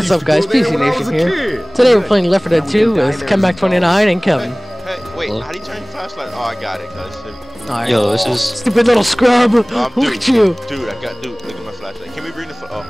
What's up, guys? PC Nation here. Today we're playing Left 4 Dead 2 with Kenmack29 and Kevin. Hey, wait, how do you turn your flashlight? Oh, I got it, cuz. Alright. Yo, this is Stupid little scrub! Um, Look dude, at you! Dude, I got, dude, look at my flashlight. Can we bring the fl- Oh.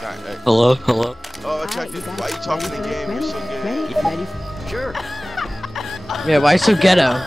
Sorry, hey. hello, hello. Oh, attracted. Why are you talking in the game? You're so gay. Sure. Yeah, why so ghetto?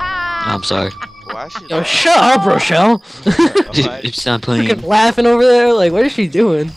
I'm sorry. Why Yo, shut up, Rochelle! Alright. It's not Freaking playing. laughing over there, like, what is she doing?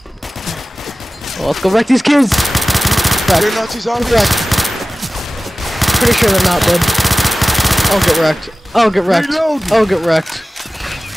Well, let's go wreck these kids! They're Wreck. Nazi zombies. Wreck. Pretty sure they're not dead. I'll get wrecked. I'll get wrecked. I'll get wrecked.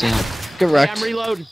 Damn. Get wrecked. I'm reloading.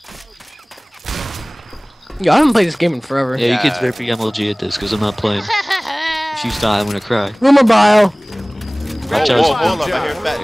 Yo, I haven't played this game in forever. Yeah, you kids Yeah. better be MLG at this, because I'm not playing. If you die, I'm gonna cry. Rumor bio. Whoa, Watch out. whoa, hold up. I hear a fat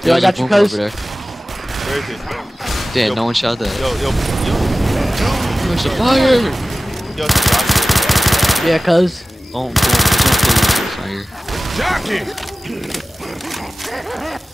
dude. Yo, I got you, There's cuz. over there. Where is it? Damn, Yo. no one shot that. Yo, yo, yo. There's a fire! Yo, it's Josh. Yeah, cuz. Don't, don't, don't fire.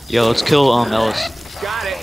Yo, let's kill um Ellis. Got it.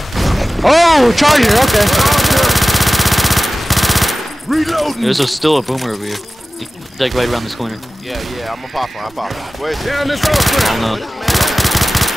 Oh, Charger, okay. Reloading. There's a, still a boomer over here. Like right around this corner. Yeah, yeah, I'm a pop one. I pop one. Where is it? I don't know.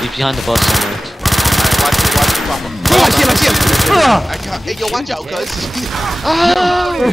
He's behind the bus somewhere. Alright, watch it, watch it, pop one. Oh, I see him, I see him. I got, hey, yo, watch out, cuz.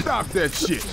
Stop that shit.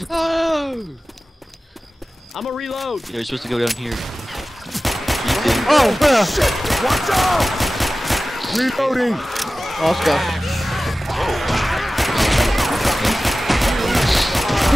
I'm a reload. You're supposed to go down here. Oh, ah. Watch out! Reloading. Oh, let's go.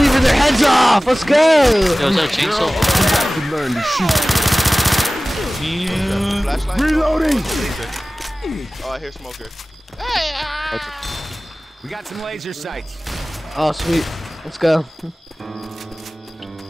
Leaving their heads off. Let's go. Yo, is that a chainsaw? You learn to shoot. Flashlight? Reloading. Oh, I hear smoker. We got some laser sights. Oh, sweet. Let's go.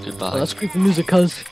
Goodbye. Oh, let's creep the music, cuz.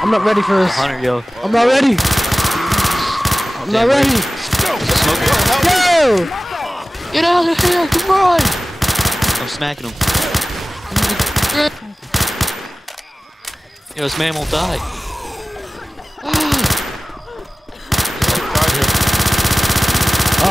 I'm not ready for this. Hunter, yo. I'm not ready. I'm not Damn right. ready. Smoker. Go. Get out of here! Come on! I'm smacking him. Yo, this man won't die.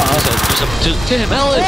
There's a, there's a, there's, damn, Ellis!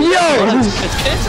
Yo. That's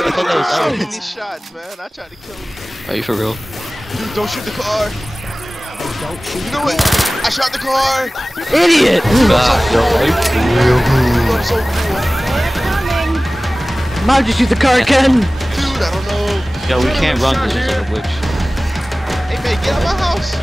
I thought that was Ellis. many shots, man. I tried to kill him. Are you for real? Dude, don't shoot the car. You know what? I shot the car. Idiot. I'm so cool. Might just shoot the car again. Dude, I don't know. Yo, we can't run because there's like a witch. Hey, man, get out of my house.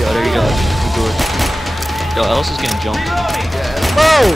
Yo, there you go. Good door. Yo, Ellis is getting jumped. Oh! Whoa.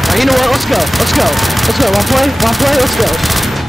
Alright, you know what? Let's go. Let's go. Let's go. Wanna play? Wanna play? Let's go.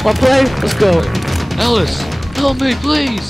Wanna play? Let's go. Ellis, help me, please!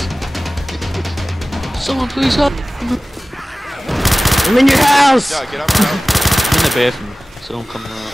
Someone please help! I'm in your house. Yeah, get out my house. I'm in the bathroom, so don't come around.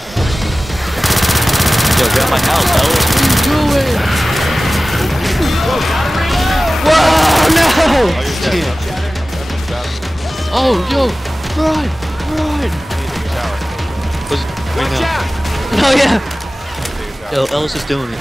Yo, get out my house, Ellis. What are you doing? Whoa, Oh, no. Oh, you're dead. Oh, yo, run, run! Take a shower. Was, wait, no. Oh, yeah. Yo, Ellis is doing it.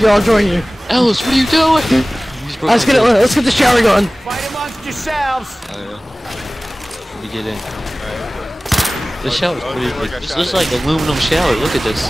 Yo, I'll join you. Ellis, what are you doing? Let's get it. the- Let's get the shower going. Fight amongst yourselves. Oh, yeah. Let me get in. This shower's pretty. look, I This shot looks it. like aluminum shower. Look at this.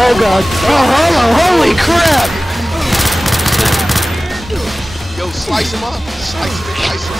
Oh god. Oh, hello. Holy crap. Yo, slice him up. Slice him, slice him.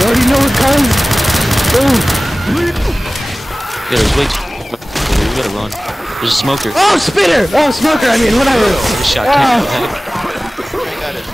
You already know it comes. Boom. Yeah, there's way too. We gotta run. There's a smoker. Oh, spitter. Oh, smoker. I mean, whatever. Just shot Ah. Ken. I got it.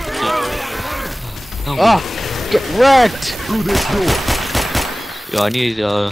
Oh, Oh, get wrecked. Through this door. Yo, I need uh,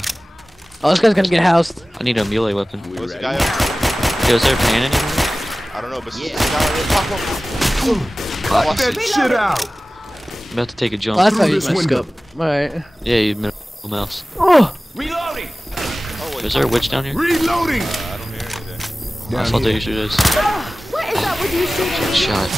Oh, this guy's gonna get housed. I need a melee weapon. What's the guy up? Yo, is there a pan anywhere? I don't know, but yeah. the guy right there. Pop him. Fuck. Watch That it. shit out. I'm about to take a jump. Well, that's how Through you this use my window. scope. Alright. Yeah, you middle mouse. Oh, Reloading. Oh, wait. Is there a witch down here? Reloading. I don't hear anything. I Down thought there here. usually is. What is up with you shooting? Shot.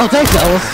oh, thanks, Ellis.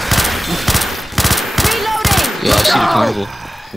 Reloading! Yeah, I see the carnival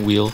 wheel.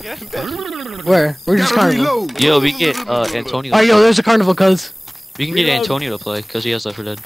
Get. Where? We're just Gotta carnival. reload. Yo, we get uh Antonio. Oh, yo, there's a carnival, cuz. We can get Reload. Antonio to play because he has Left 4 Dead.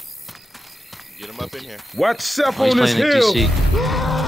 Get him up in here. What's up Oh, he's on this playing like hill. DC.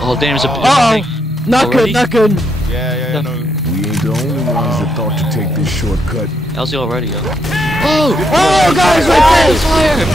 Oh damn, it's a Uh thing. oh. Not Already? good, not good. Yeah, yeah, yeah. No. We ain't the only ones that thought to take this shortcut. How's he already, yo? Oh, oh, guys, right there. Fire!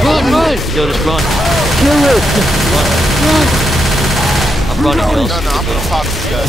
Run, run! Yo, just run. Kill it. I'm running, yo. No, no, I'm gonna pop this guy.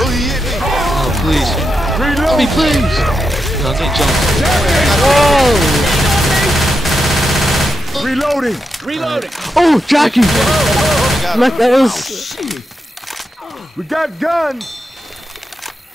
Oh, he hit me. Oh, please. Reload. Me, please! Yo, I'm getting jumped. Oh, Reloading. Reloading. oh, Jackie. Oh, oh, oh, got him. Like that was. We got guns.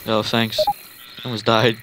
Oh, thanks. I almost died.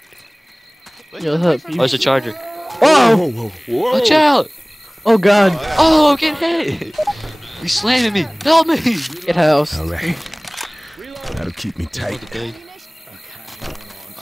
Yeah, that- Oh, it's a charger. Oh, Whoa, whoa, whoa. Watch out! oh God. Oh, I'm getting hit! He's slamming me! Help me! Get house. All right. That'll keep me tight.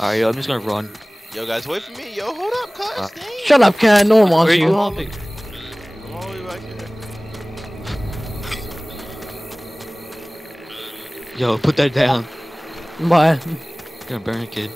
Alright, yo, I'm just gonna run. Yo, guys, wait for me. Yo, hold up, cuz. Uh, Shut up, Ken. No one Where wants are you you. helping? I'm all the way back here. Yo, put that down. Bye. You're gonna burn a kid.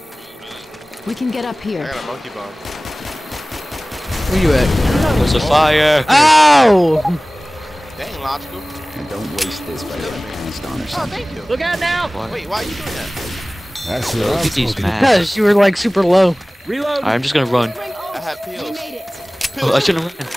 We can get up I here. got a monkey bomb. Where you at? There's a fire! Ow! Dang, logical. Don't waste this by getting passed on or Oh, thank you. Look out now. What? Wait, why are you doing that? That's what look I'm at these talking maps. Because you were like super low. Reload. Alright, I'm just gonna run. I had We pills. Oh, I shouldn't have ran.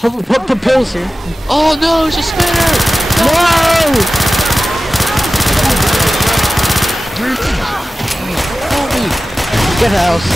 Put, put the pills here. Oh no, it's a spitter! No! Help me! Get house.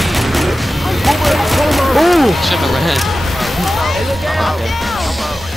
Ooh! Shouldn't have ran.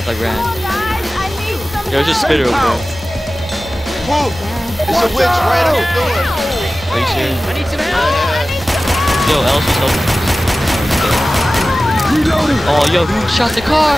Like ran. Guys, I need some There's a spitter over there. Whoa! It's a witch right at the door. Are you serious? I need some help. Yo, Ellis is helping. Oh, yo, who shot the car?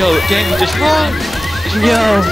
Yo, Danny, just run! Yo!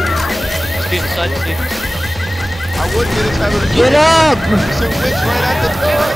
Just get inside the thing. I would get inside of the Get up! It's a witch right at the door.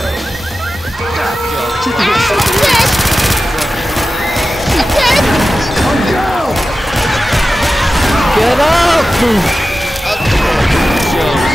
Get up! Yo, is there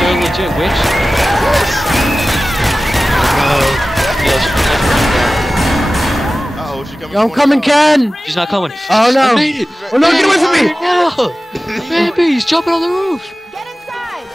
a legit witch? No. Yo, Uh-oh, she coming. I'm coming, Ken! she's not coming. Oh no! I made it! Oh no, get away from me! No! Baby, he's jumping on the roof! Get inside.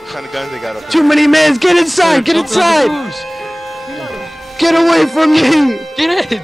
What kind of guns they got up Too many men! Get inside! Get Jumping on the inside! Get away from me! Get in!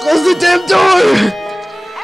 Close the damn door!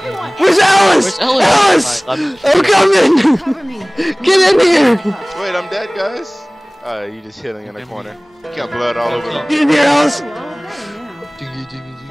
Everyone, Where's Ellis? Where's Elliot? Ellis! I'm- I'm coming! cover me. Get in here! Wait, I'm dead, guys. Uh, you just hitting in the corner. You got blood all over them. Get in here, Ellis!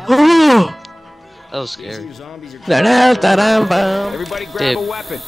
Oh! That was scary. Everybody grab Dave. a weapon.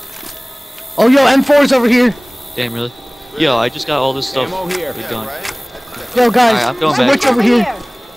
Oh, yo, M4's over here. Damn, really? Yo, I just got all this stuff. Ammo here. Good Yeah, gun. Yo, guys, Alright, I'm going there's a back. witch over here.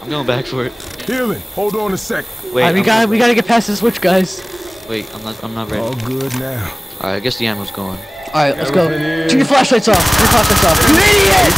I'm going back for it. Healing. Hold on a sec. Wait, Alright, we I'm got. We got to get past this witch, guys. Wait, I'm not. I'm not ready. All good now. Alright, I guess the ammo's going. Alright, let's go. Turn your flashlights off. Turn your flashlights off. You idiot!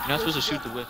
You're not supposed to shoot the witch.